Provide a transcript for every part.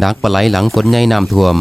ดักปลาไหลหลังฝนใหญ่น้ำท่วม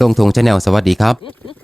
ลงทงชาแนลสวัสดีครับ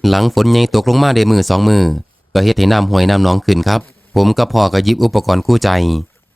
หลังฝนใหญ่ตกลงมาได้มือสองมือ ก็เฮ็ดให้น้ำห้วยน้ำหนองขึ้นครับ ผมกับพ่อก็ยิบอุปกรณ์คู่ใจ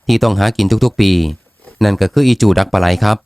ที่ต้องหากินทุกๆปี นั่นก็คืออีจูดักปลาไหลครับ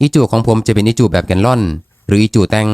อีจูของผมจะเป็นอีจูแบบแกนล่อน หรืออีจูแตง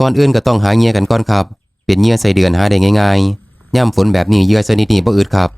ก่อนอื่นก็ต้องหาเงื่อกันก่อนครับ เป็นเงื่อใส่เดือนหาได้ง่ายๆย่ำฝนแบบนี้เยื่อชนิดนี้บ่อึดครับ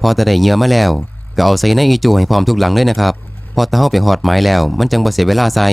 พอจะได้เงื่อมาแล้วก็เอาใส่ในอีจูให้พร้อมทุกหลังเลยนะครับ พอตะเฮาไปหอดไม้แล้ว มันจังบ่เสียเวลาใส่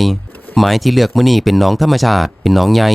ไม้ที่เลือกมื้อนี้เป็นน้องธรรมชาติ เป็นน้องใหญ่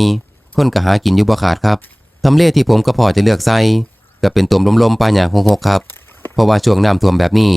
คนก็หากินอยู่บ่ขาดครับทำเลที่ผมกับพ่อจะเลือกใส่ก็เป็นตุ่มลมๆปลาหยางหกๆครับ เพราะว่าช่วงน้ำท่วมแบบนี้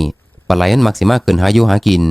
ปลาไหลมันมักสิมากขึ้นหาอยู่หากิน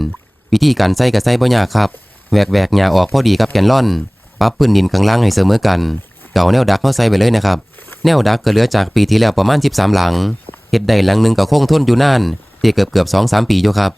วิธีการใส่ก็ใส่บ่ยากครับแหวกแหวกหญ้าออกพอดีกับแกนล่อนปรับพื้นดินข้างล่างให้เสมอกัน เก่าแนวดักเข้าใส่ไปเลยนะครับ แนวดักก็เหลือจากปีที่แล้วประมาณ 13 หลังเฮ็ดได้หลังหนึ่งก็คงทนอยู่นานที่เกือบเกือบๆ2-3ปีอยู่ครับ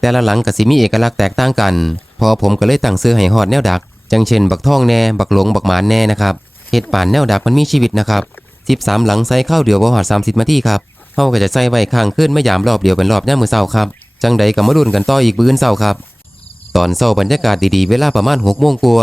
แต่ละหลังก็สิมีเอกลักษณ์แตกต่างกัน พอผมก็เลยตั้งซื้อให้ฮอดแนวดัก จังเช่นบักท่องแน่ บักหลง บักหมานแน่นะครับเฮ็ดป่านแนวดักมันมีชีวิตนะครับ13 หลังใส่ข้าวเดียวบ่ฮอด30นาทีครับเฮาก็จะใส่ไว้ข้างขึ้นไม่ยามรอบเดียวเป็นรอบยามมื้อเช้าครับ จังใดก็มาลุ้นกันต่ออีกมื้นเช้าครับ ตอนเช้าบรรยากาศดีๆ เวลาประมาณ6โมงกว่า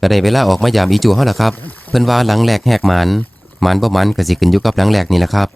ก็ได้เวลาออกมายามอีจูเฮาล่ะครับ เพิ่นว่าหลังแรกแหกหมานหมานบ่หมานก็สิขึ้นอยู่กับหลังแรกนี่แหละครับ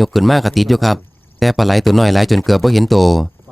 ยกขึ้นมากก็ติดอยู่ครับ แต่ปลาไหลตัวน้อยหลายจนเกือบบ่เห็นโต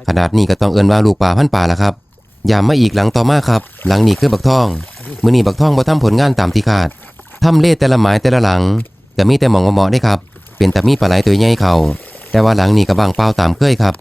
ขนาดนี้ก็ต้องเอิ้นว่าลูกปลาพันป่าละครับ ยามมาอีกหลังต่อมาครับ หลังนี้คือบักท่อง มื้อนี้บักท่องบ่ทำผลงานตามที่คาดทำเล่แต่ละหมายแต่ละหลังจะมีแต่หมองเหมาะได้ครับ เป็นแต่มีปลาไหลตัวใหญ่เขา แต่ว่าหลังนี้ก็บางเปล่าตามเคยครับ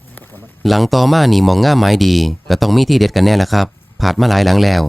หลังต่อมานี่หมองง่ามไม้ดี ก็ต้องมีที่เด็ดกันแน่ละครับผ่านมาหลายหลังแล้ว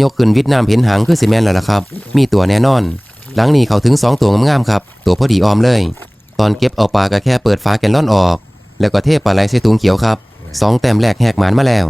ยกขึ้นวิดน้ำเห็นหางคือสิแมนแล้วละครับ มีตัวแน่นอน หลังนี้เขาถึงสองตัวงามๆครับ ตัวพอดีออมเลย ตอนเก็บเอาปลาก็แค่เปิดฝาแกนล่อนออก แล้วก็เทปลาไหลใส่ถุงเขียวครับสองแต้มแรกแหกหมานมาแล้ว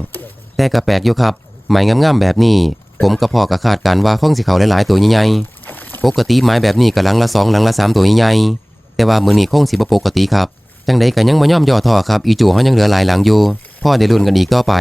แต่ก็แปลกอยู่ครับไม้งามๆแบบนี้ ผมกับพ่อก็คาดการว่าคงสิเขาหลายๆตัวใหญ่ๆปกติไม้แบบนี้ก็หลังละสองหลังละสามตัวใหญ่ๆแต่ว่ามือนี้คงสิบปกติครับจังใดก็ยังบ่ย่อมย่อท่อครับอีจู่เฮายังเหลือหลายหลังอยู่พ่อได้รุ่นกันอีกต่อไป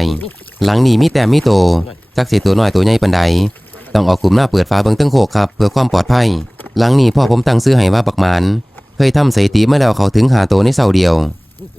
หลังนี้มีแต่มีโตจักสิตัวน้อยตัวใหญ่ปานใดต้องออกกลุ่มหน้าเปิดฟ้าเบิ่งตั้งโคกครับเพื่อความปลอดภัย หลังนี้พ่อผมตั้งซื้อให้ว่าบักหมานเคยทำสถิติมาแล้วเขาถึงหาตัวในเสาเดียว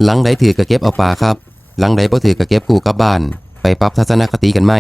หลังใดถือกระเก็บเอาปลาครับ หลังใดบ่ถือกระเก็บกูกลับบ้าน ไปปรับทัศนคติกันไหม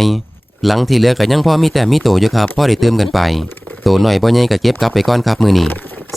หลังที่เหลือก็ยังพ่อมีแต่มีโตอยู่ครับพ่อได้เติมกันไป โตหน่อยบ่ใหญ่ก็เก็บกลับไปก่อนครับมือนี้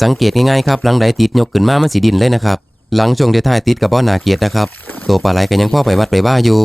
สังเกตง่ายๆครับหลังใดติดยกขึ้นมามันสีดินเลยนะครับหลังช่วงเท้ายติดกับบ่อนาเกียรตินะครับโตปลาไหลก็ยังพ่อไปวัดไปว่าอยู่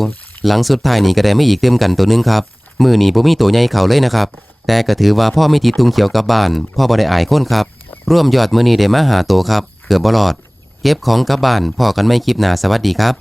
หลังสุดท้ายนี่ก็ได้ไม่อีกเติมกันตัวนึงครับมือนี้บ่มีโตใหญ่เขาเลยนะครับแต่ก็ถือว่าพ่อไม่ติดตุงเขียวกับบ้าน พ่อบ่ได้อายคนครับร่วมยอดมือนี้ได้มาหาโตครับเกือบบ่รอด เก็บของกับบ้านพ่อกันไม่คลิปหน้าสวัสดีครับ